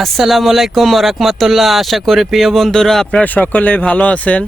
আসসালামু আলাইকুম রহমতুল্লাহ। আশা করি প্রিয় বন্ধুরা আপনারা সকলে ভালো আছেন।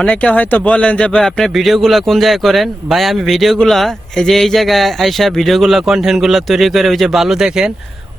অনেকে হয়তো বলেন যে, ভাই, আপনি ভিডিওগুলো কোন জায়গায় করেন? ভাই, আমি ভিডিওগুলা, এই যে, এই জায়গায় আইসা ভিডিওগুলো কন্টেন্টগুলো তৈরি করে, ওই যে, বালু দেখেন,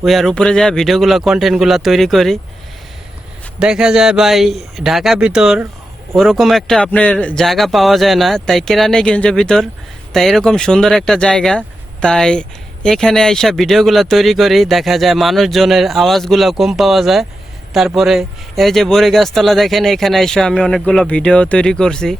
ওই আর উপরে যায় ভিডিওগুলো কন্টেন্টগুলো তৈরি করি। দেখা যায়, ভাই, ঢাকা ভিতর ওরকম একটা আপনার জায়গা পাওয়া যায় না। তাই কেরানীগঞ্জ ভিতর, তাই এরকম সুন্দর একটা জায়গা। তাই এখানে আইসা ভিডিওগুলো তৈরি করি, দেখা যায় মানুষজনের আওয়াজগুলো কম পাওয়া যায়। তারপরে এই যে বড়ি গাছতলা দেখেন, এখানে এসে আমি অনেকগুলো ভিডিও তৈরি করছি,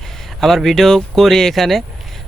আবার ভিডিও করি এখানে।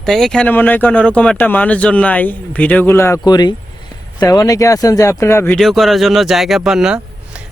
তাই এখানে মনে হয় কোনো ওরকম একটা মানুষজন নাই, ভিডিওগুলো করি। তাই অনেকে আছেন যে আপনারা ভিডিও করার জন্য জায়গা পান না।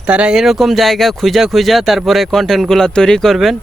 তারা এরকম জায়গা খুঁজা খুঁজা তারপরে কন্টেন্টগুলো তৈরি করবেন।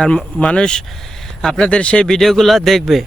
আর মানুষ আপনাদের সেই ভিডিওগুলো দেখবে।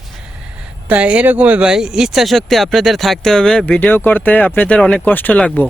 তাই এরকমই ভাই ইচ্ছা শক্তি আপনাদের থাকতে হবে, ভিডিও করতে আপনাদের অনেক কষ্ট লাগবো।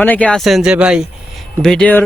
অনেকে আছেন যে ভাই, ভিডিওর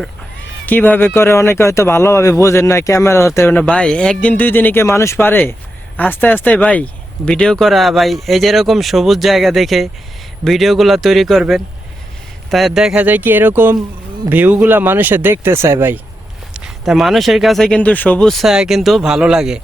কীভাবে করে অনেকে হয়তো ভালোভাবে বোঝেন না, ক্যামেরা ধরতে পারে না। ভাই, একদিন দুই দিনে কি মানুষ পারে? আস্তে আস্তে ভাই, ভিডিও করা ভাই, এই যেরকম সবুজ জায়গা দেখে ভিডিওগুলো তৈরি করবেন। তাই দেখা যায় কি এরকম ভিউগুলো মানুষে দেখতে চায় ভাই। তা মানুষের কাছে কিন্তু সবুজ ছায়া কিন্তু ভালো লাগে।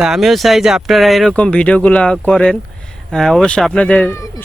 তা আমিও চাই যে আপনারা এরকম ভিডিওগুলো করেন। অবশ্য আপনাদের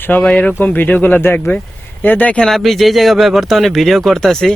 সবাই এরকম ভিডিওগুলো দেখবে। এ দেখেন, আপনি যেই জায়গায় বর্তমানে ভিডিও করতেছি,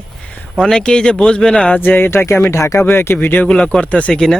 অনেকেই যে বুঝবে না যে এটাকে আমি ঢাকা বইয়াকে ভিডিওগুলো করতেছি কিনা।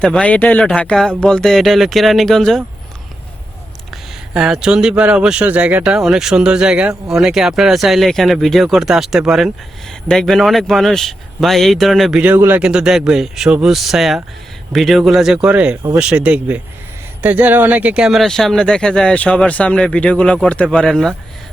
তা ভাই, এটা হলো ঢাকা বলতে, এটা হলো কেরানীগঞ্জ। চণ্ডীপাড়া অবশ্য জায়গাটা অনেক সুন্দর জায়গা। অনেকে আপনারা চাইলে এখানে ভিডিও করতে আসতে পারেন। দেখবেন অনেক মানুষ ভাই এই ধরনের ভিডিওগুলো কিন্তু দেখবে। সবুজ ছায়া ভিডিওগুলো যে করে, অবশ্যই দেখবে। তাই যারা অনেকে ক্যামেরার সামনে দেখা যায়, সবার সামনে ভিডিওগুলো করতে পারেন না,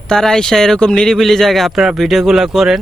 তারা আইসা এরকম নিরিবিলি জায়গায় আপনারা ভিডিওগুলো করেন।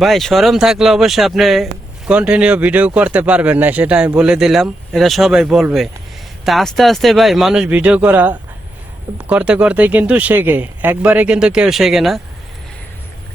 ভাই, সরম থাকলে অবশ্যই আপনি কন্টিনিউ ভিডিও করতে পারবেন না, সেটা আমি বলে দিলাম। এটা সবাই বলবে। তা আস্তে আস্তে ভাই, মানুষ ভিডিও করা করতে করতে কিন্তু শেখে একবারে কিন্তু কেউ শেখে না।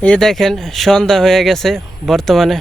এই দেখেন, সন্ধ্যা হয়ে গেছে বর্তমানে।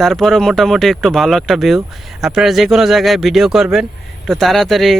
তারপরে মোটামুটি একটু ভালো একটা ভিউ আপনারা যে কোনো জায়গায় ভিডিও করবেন, একটু তাড়াতাড়ি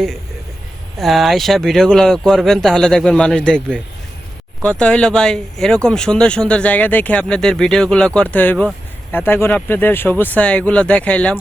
আইসা ভিডিওগুলো করবেন, তাহলে দেখবেন মানুষ দেখবে। কত হইল ভাই? এরকম সুন্দর সুন্দর জায়গা দেখে আপনাদের ভিডিওগুলো করতে হইব। এতক্ষণ আপনাদের সবুজ ছায়া এগুলো দেখাইলাম।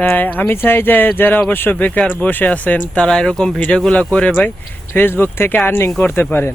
তাই আমি চাই যে যারা অবশ্য বেকার বসে আছেন, তারা এরকম ভিডিওগুলো করে ভাই ফেসবুক থেকে আর্নিং করতে পারেন।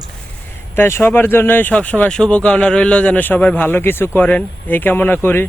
তাই সবার জন্যই সবসময় শুভকামনা রইল, যেন সবাই ভালো কিছু করেন। এই কামনা করি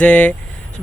যে,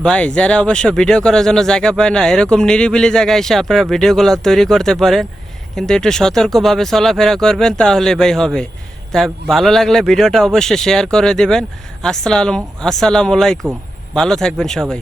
ভাই, যারা অবশ্য ভিডিও করার জন্য জায়গা পায় না, এরকম নিরিবিলি জায়গায় এসে আপনারা ভিডিওগুলো তৈরি করতে পারেন। কিন্তু একটু সতর্কভাবে চলাফেরা করবেন, তাহলে ভাই হবে। তাই ভালো লাগলে ভিডিওটা অবশ্যই শেয়ার করে দিবেন। আসসালাম, আসসালামু আলাইকুম। ভালো থাকবেন সবাই।